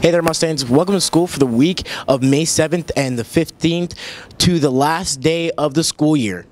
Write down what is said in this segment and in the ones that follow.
Hey there, Mustangs. Welcome to school for the week of May 7th and the 15th to the last day of the school year.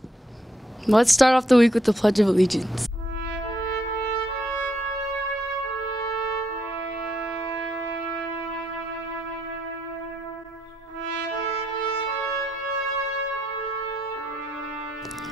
Let's start off the week with the Pledge of Allegiance.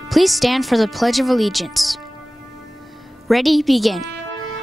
Please stand for the Pledge of Allegiance. Ready, begin.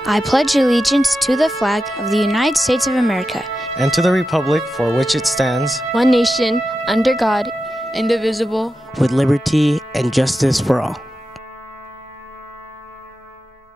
I pledge allegiance to the flag of the United States of America and to the republic for which it stands, one nation, under God, indivisible, with liberty and justice for all.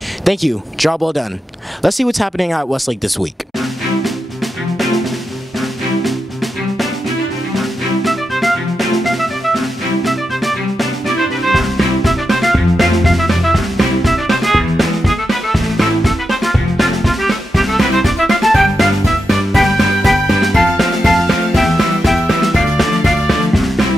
Thank you. Job well done. Let's see what's happening at Westlake this week.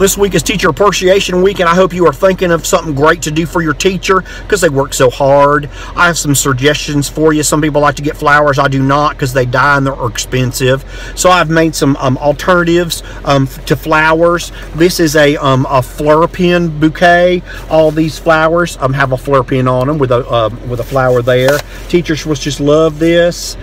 This week is Teacher Appreciation Week, and I hope you are thinking of something great to do for your teacher because they work so hard. I have some suggestions for you. Some people like to get flowers. I do not because they die and they're expensive. So I've made some um, alternatives um, to flowers. This is a, um, a flower pin bouquet. All these flowers um, have a flower pin on them with a, uh, with a flower there. Teachers will just love this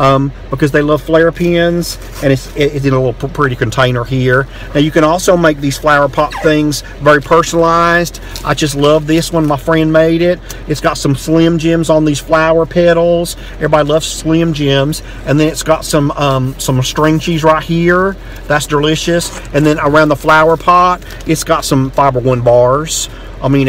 um, because they love Flair pens and it's, it's in a little pretty container here. Now you can also make these flower pot things very personalized. I just love this one. My friend made it. It's got some Slim Jims on these flower petals. Everybody loves Slim Jims. And then it's got some um, some string cheese right here. That's delicious. And then around the flower pot, it's got some Fiber One bars. I mean,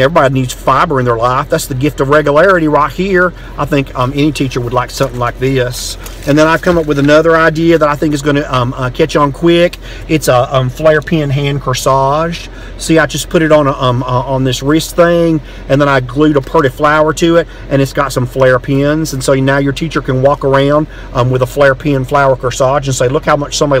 everybody needs fiber in their life. That's the gift of regularity right here. I think um, any teacher would like something like this. And then I've come up with another idea that I think is going to um, uh, catch on quick. It's a um, Flair pen hand corsage. See, I just put it on a, um, uh, on this wrist thing, and then I glued a pretty flower to it, and it's got some Flair pens. And so now your teacher can walk around um, with a Flair pen flower corsage and say, look how much somebody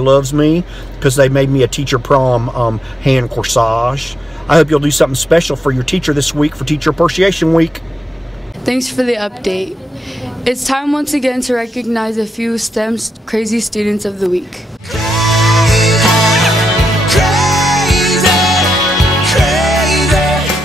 loves me because they made me a teacher prom um, hand corsage. I hope you'll do something special for your teacher this week for Teacher Appreciation Week. Thanks for the update. It's time once again to recognize a few STEM crazy students of the week.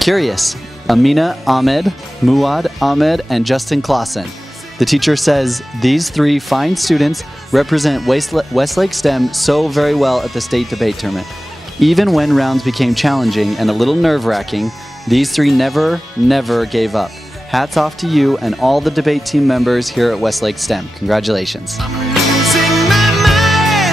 Curious, Amina Ahmed, Muad Ahmed, and Justin Clausen. The teacher says these three fine students represent Westlake STEM so very well at the state debate tournament. Even when rounds became challenging and a little nerve wracking, these three never, never gave up. Hats off to you and all the debate team members here at Westlake STEM. Congratulations.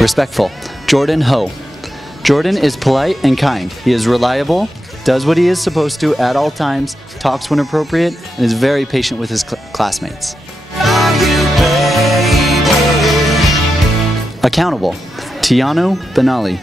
Respectful, Jordan Ho. Jordan is polite and kind. He is reliable, does what he is supposed to at all times, talks when appropriate, and is very patient with his cl classmates. Accountable. Tiano Benali.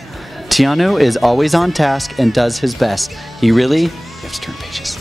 Tiano is always on task and does his best. He really, you have to turn pages.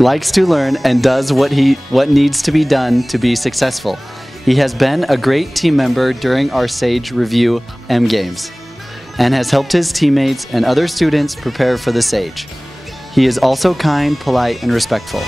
Likes to learn and does what he what needs to be done to be successful. He has been a great team member during our Sage Review M Games and has helped his teammates and other students prepare for the Sage. He is also kind, polite, and respectful.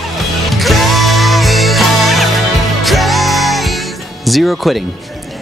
Zero quitting.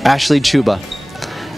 Ashley Chuba.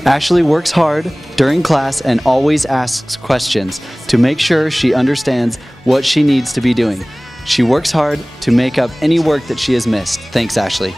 Ashley works hard during class and always asks questions to make sure she understands what she needs to be doing. She works hard to make up any work that she has missed. Thanks, Ashley.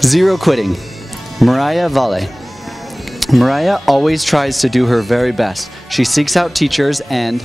Zero quitting. Mariah Vale. Mariah always tries to do her very best. She seeks out teachers and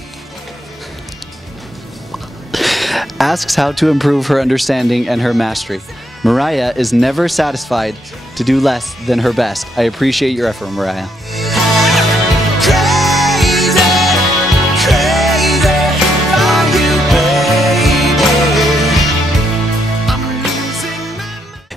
asks how to improve her understanding and her mastery. Mariah is never satisfied to do less than her best. I appreciate your effort, Mariah.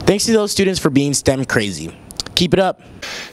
Thanks to those students for being STEM crazy. Keep it up.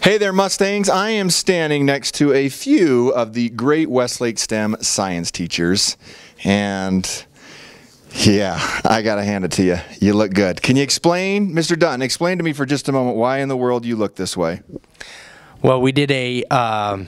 Hey there, Mustangs. I am standing next to a few of the great Westlake STEM science teachers. And yeah, I got to hand it to you. You look good. Can you explain, Mr. Dutton, explain to me for just a moment why in the world you look this way? Well, we did a um,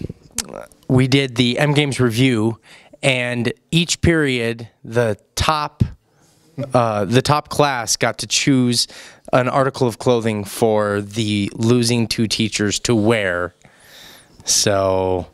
we did the M Games review, and each period, the top uh, the top class got to choose an article of clothing for the losing two teachers to wear. So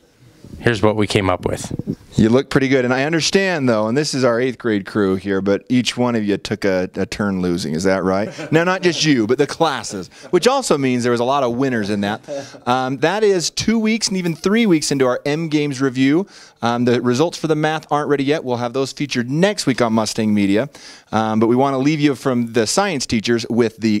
here's what we came up with. You look pretty good. And I understand, though, and this is our eighth grade crew here, but each one of you took a, a turn losing. Is that right? no, not just you, but the classes, which also means there was a lot of winners in that. Um, that is two weeks and even three weeks into our M Games review. Um, the results for the math aren't ready yet. We'll have those featured next week on Mustang Media. Um, but we want to leave you from the science teachers with the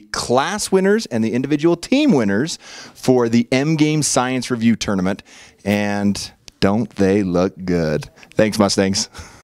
class winners and the individual team winners for the M Games Science Review Tournament. And don't they look good? Thanks, Mustangs.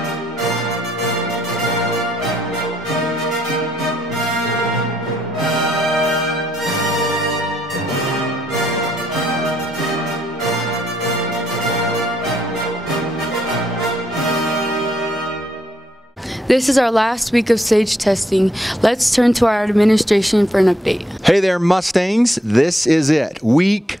This is our last week of SAGE testing. Let's turn to our administration for an update. Hey there, Mustangs. This is it. Week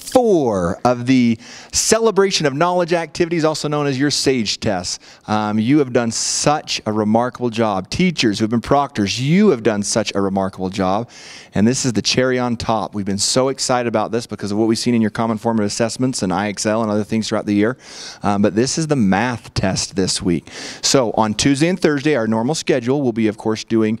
four of the celebration of knowledge activities, also known as your SAGE tests. Um, you have done such a remarkable job. Teachers who have been proctors, you have done such a remarkable job. And this is the cherry on top. We've been so excited about this because of what we've seen in your common formative assessments and IXL and other things throughout the year. Um, but this is the math test this week. So on Tuesday and Thursday, our normal schedule will be, of course, doing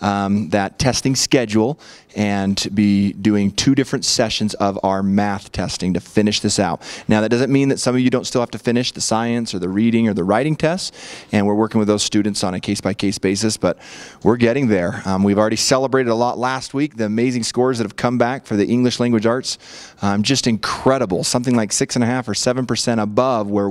um, that testing schedule and be doing two different sessions of our math testing to finish this out. Now, that doesn't mean that some of you don't still have to finish the science or the reading or the writing tests, and we're working with those students on a case by case basis, but we're getting there. Um, we've already celebrated a lot last week, the amazing scores that have come back for the English language arts. Um, just incredible, something like six and a half or seven percent above where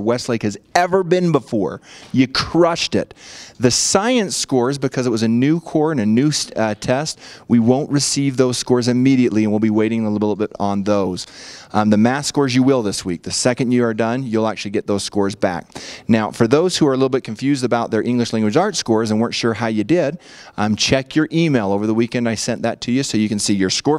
Westlake has ever been before. You crushed it. The science scores, because it was a new core and a new uh, test, we won't receive those scores immediately, and we'll be waiting a little bit on those. Um, the math scores you will this week. The second you are done, you'll actually get those scores back. Now, for those who are a little bit confused about their English language arts scores and weren't sure how you did, um, check your email over the weekend. I sent that to you so you can see your score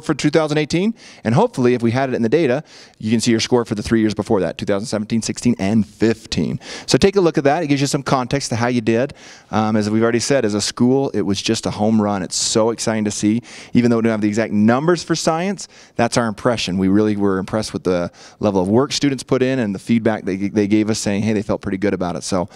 for 2018, and hopefully, if we had it in the data, you can see your score for the three years before that 2017, 16, and 15. So take a look at that. It gives you some context to how you did. Um, as we've already said, as a school, it was just a home run. It's so exciting to see. Even though we don't have the exact numbers for science, that's our impression. We really were impressed with the level of work students put in and the feedback they, they gave us saying, hey, they felt pretty good about it. So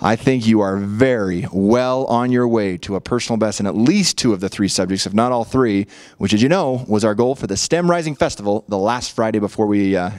I think you are very well on your way to a personal best in at least two of the three subjects, if not all three, which, as you know, was our goal for the STEM Rising Festival the last Friday before we, uh,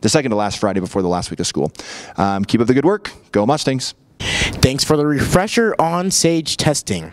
the second to last Friday before the last week of school. Um, keep up the good work. Go Mustangs. Thanks for the refresher on SAGE testing.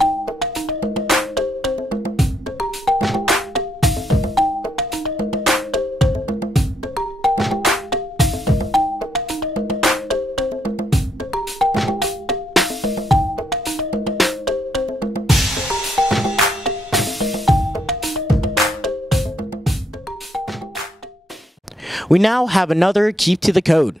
We now have another Keep to the Code.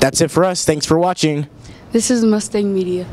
That's it for us. Thanks for watching. This is Mustang Media.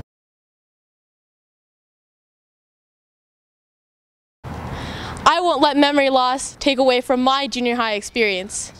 I won't let memory loss take away from my junior high experience.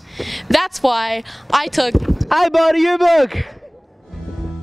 That's why I took I bought a yearbook.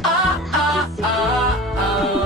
Ah, ah, ah.